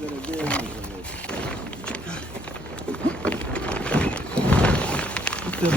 Все,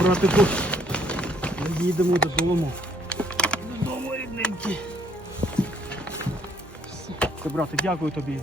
братику, ми їдемо додому. Додому рідненькі. Все, брате, дякую тобі.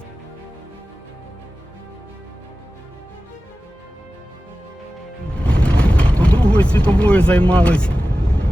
До Другої світової займались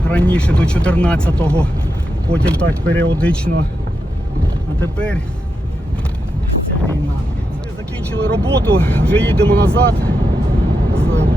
раніше до 14-го, потім так періодично. А тепер. Закінчили роботу, вже їдемо назад.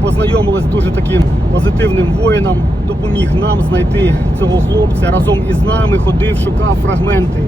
Познайомились з дуже таким позитивним воїном, допоміг нам знайти цього хлопця. Разом із нами ходив, шукав фрагменти.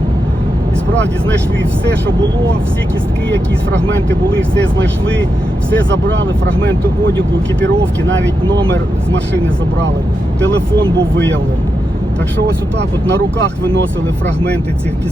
І справді знайшли все, що було, всі кістки, якісь фрагменти були, все знайшли, все забрали, фрагменти одягу, екіпіровки, навіть номер з машини забрали. Телефон був виявлений. Так що ось отак от на руках виносили фрагменти цих кісток.